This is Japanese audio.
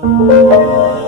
嗯。